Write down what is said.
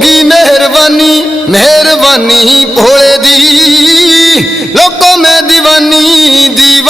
ਹੋਗੀ ਮਿਹਰਬਾਨੀ ਮਿਹਰਬਾਨੀ ਭੋਲੇ ਦੀ। ਲੋਕੋ ਮੈਂ دیਵਾਨੀ ਦੀ